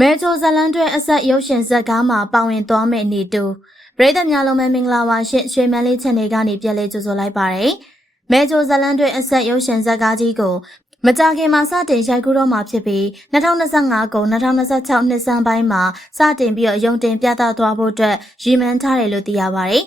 မဲချိုဇလန်တွဲအဆက်ရုပ်ရှင်ဇက်ကားမှာပါဝင်သွားမယ့်နေတူပရိသတ်များလုံးပဲမင်္ဂလာပါရှင်ရွှေမန်းလေး channel ကနေပြန်လေးကြိုဆိုလိုက်ပါရယ်မဲချိုဇလန်တွဲအဆက်ရုပ်ရှင်ဇက်ကားကြီးကိုမကြခင်မှာစတင်ရိုက်ကူးတော့မှာဖြစ်ပြီး2025ကုန်2026နှစ်ဆန်းပိုင်းမှာစတင်ပြီးတော့ရုံတင်ပြသသွားဖို့အတွက်ရည်မှန်းထားတယ်လို့သိရပါရယ်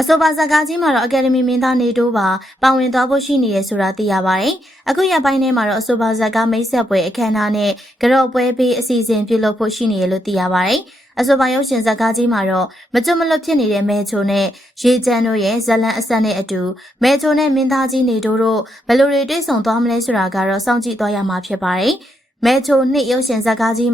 အဆိုပါဇာကားကြီးမှာတော့အကယ်ဒမီမင်းသားနေတိုးပါပါဝင်သွားဖို့ရှိနေရဆိုတာသိရပါတယ်။အခုရပိုင်းထဲမှာတော့အဆိုပါဇာကားမိတ်ဆက်ပွဲအခမ်းအနားနဲ့ကြော့ပွဲပေးအစီအစဉ်ပြုလုပ်ဖို့ရှိနေရလို့သိရပါတယ်။အဆိုပါရုပ်ရှင်ဇာကားကြီးမှာတော့မကြွမလွတ်ဖြစ်နေတဲ့မဲချိုနဲ့ရေချမ်းတို့ရဲ့ဇလန်အဆက်နဲ့အတူမဲချိုနဲ့မင်းသားကြီးနေတိုးတို့ဘယ်လိုတွေတွေ့ဆုံသွားမလဲဆိုတာကတော့စောင့်ကြည့်သွားရမှာဖြစ်ပါတယ်။မဲချိုနှစ်ရုပ်ရှင်ဇာကားကြီး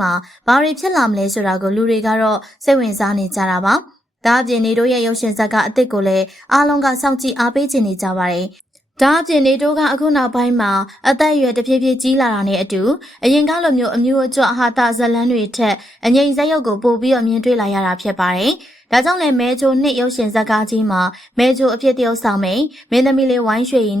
မှာဘာတွေဖြစ်လာမလဲဆိုတာကိုလူတွေကတော့စိတ်ဝင်စားနေကြတာပါ။ ဒါအပြင်နေတို့ရဲ့ရုပ်ရှင်ဇာတ်ကအစ်စ်ကိုလည်းအားလုံးကစောင့်ကြည့်အားပေးချင်နေကြပါတယ်။ဒါအပြင်နေတို့ကအခုနောက်ပိုင်းမှာအသက်အရွယ်တဖြည်းဖြည်းကြီးလာတာနဲ့အတူအရင်ကလိုမျိုးအမျိုးအကျွတ်ဟာတာဇလန်းတွေထက်အငိမ့်ဇက်ရုပ်ကိုပို့ပြီးတော့မြင်တွေ့လာရတာဖြစ်ပါတယ်။ဒါကြောင့်လည်းမဲချိုနှစ်ရုပ်ရှင်ဇာတ်ကားကြီးမှာမဲချိုအဖြစ်တရုပ်ဆောင်မိန်မင်းသမီးလေးဝိုင်းရွှေရင်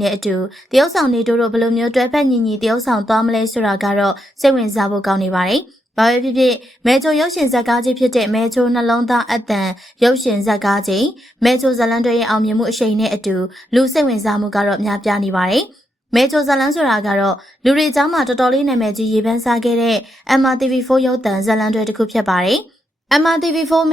နဲ့အတူတရုပ်ဆောင်နေတို့တို့ဘယ်လိုမျိုးတွဲဖက်ညီညီတရုပ်ဆောင်သွားမလဲဆိုတာကတော့စိတ်ဝင်စားဖို့ကောင်းနေပါတယ်။ ဘာပဲဖြစ်ဖြစ်မဲချိုရုပ်ရှင်ဇာတ်ကားကြီးဖြစ်တဲ့မဲချိုနှလုံးသားအတန်ရုပ်ရှင်ဇာတ်ကားကြီးမဲချိုဇလန်တွေရဲ့အောင်မြင်မှုအရှိန်နဲ့အတူလူစိတ်ဝင်စားမှုကတော့များပြားနေပါတယ်။မဲချိုဇလန်ဆိုတာကတော့လူတွေကြားမှာတော်တော်လေးနာမည်ကြီးရေပန်းစားခဲ့တဲ့ MRTV4 ရုပ်သံဇလန်တွေတစ်ခုဖြစ်ပါတယ်။ MRTV4 မ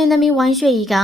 င်းသမီးဝိုင်းရွှေကြီးက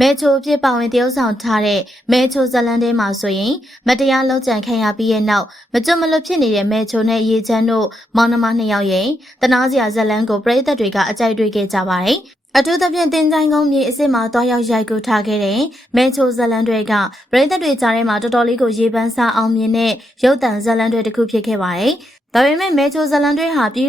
မဲချိုအဖြစ်ပါဝင်တရုပ်ဆောင်ထားတဲ့မဲချိုဇလန်တဲမှာဆိုရင်မတရားလောက်ကျန်ခံရပြီးရဲ့နောက်မကြွမလွတ်ဖြစ်နေတဲ့မဲချိုနဲ့ရေချမ်းတို့မောင်နှမနှစ်ယောက်ရဲ့တနာစရာဇလန်ကိုပရိသတ်တွေကအကြိုက်တွေ့ခဲ့ကြပါတယ်အထူးသဖြင့်တင်ချိုင်းကုန်းမြေအစ်စ်မှာတွားရောက်ရိုက်ကူထားခဲ့တဲ့မဲချိုဇလန်တွေကပရိသတ်တွေကြားထဲမှာတော်တော်လေးကိုရေပန်းစားအောင်မြင်တဲ့ရုပ်တံဇလန်တွေတစ်ခုဖြစ်ခဲ့ပါတယ်။ ဒါပေမဲ့မဲချိုဇလန်တွေဟာပြီး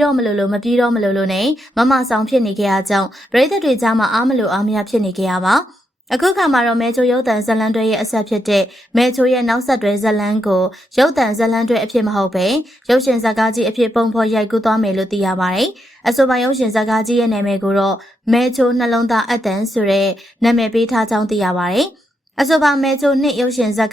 တော့မလို့လို့မပြီးတော့မလို့လို့နဲ့မမဆောင်ဖြစ်နေကြရကြောင်းပရိသတ်တွေကြားမှာအားမလို့အားမရဖြစ်နေကြရပါ။အခုခါမှာတော့မဲချိုရုပ်တံဇလန်တွေရဲ့အဆက်ဖြစ်တဲ့မဲချိုရဲ့နောက်ဆက်တွဲဇလန်ကိုရုပ်တံဇလန်တွေအဖြစ်မဟုတ်ပဲရုပ်ရှင်ဇာကားကြီးအဖြစ်ပုံဖော်ရိုက်ကူးသွားမယ်လို့သိရပါတယ်။အဆိုပါရုပ်ရှင်ဇာကားကြီးရဲ့နာမည်ကိုတော့မဲချိုနှလုံးသားအတန်ဆိုတဲ့နာမည်ပေးထားကြောင်းသိရပါတယ်။ အဆိုပါမဲချိုနှစ်ရုပ်ရှင်ဇာတ်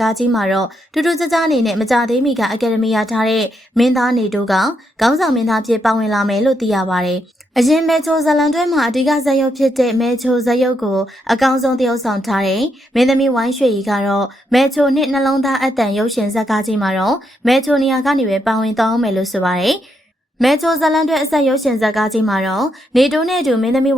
ကားကြီးမှာတော့တူတူကြကြအနေနဲ့မကြသေးမီကအကယ်ဒမီရထားတဲ့မင်းသားနေတို့ကခေါင်းဆောင်မင်းသားဖြစ်ပါဝင်လာမယ်လို့သိရပါတယ်။အရင်မဲချိုဇလန်တွဲမှာအဓိကဇာတ်ရုပ်ဖြစ်တဲ့မဲချိုဇာတ်ရုပ်ကိုအကောင်းဆုံးတရုပ်ဆောင်ထားတဲ့မင်းသမီးဝိုင်းရွှေကြီးကတော့မဲချိုနှစ်နှလုံးသားအတန်ရုပ်ရှင်ဇာတ်ကားကြီးမှာတော့မဲချိုနေရာကနေပဲပါဝင်သွားမယ်လို့ဆိုပါတယ်။ မဲချိုဇလန်တွေအဆက်ရုပ်ရှင်ဇာတ်ကားကြီးမှာတော့နေတိုးနဲ့အတူမင်းသမီး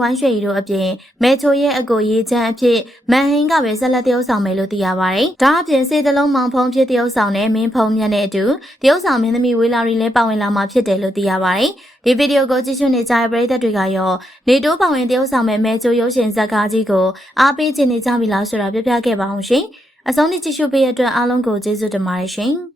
ဝိုင်းရွှေရီတို့အပြင်မဲချိုရဲ့အကိုရေးချမ်းအဖြစ်မန်ဟင်းကပဲဆက်လက်တရုပ်ဆောင်မယ်လို့သိရပါတယ်။ဒါအပြင်စေတလုံးမောင်ဖုံးဖြစ်တရုပ်ဆောင်တဲ့မင်းဖုံးမြတ်နဲ့အတူတရုပ်ဆောင်မင်းသမီးဝေလာရီလည်းပါဝင်လာမှာဖြစ်တယ်လို့သိရပါတယ်။ဒီဗီဒီယိုကိုကြည့်ရှုနေကြတဲ့ပရိသတ်တွေကရောနေတိုးပါဝင်တရုပ်ဆောင်မဲ့မဲချိုရုပ်ရှင်ဇာတ်ကားကြီးကိုအားပေးခြင်းနေကြပြီလားဆိုတာပြပြခဲ့ပါအောင်ရှင်။အဆုံးထိကြည့်ရှုပေးတဲ့အတွက်အားလုံးကိုကျေးဇူးတင်ပါတယ်ရှင်။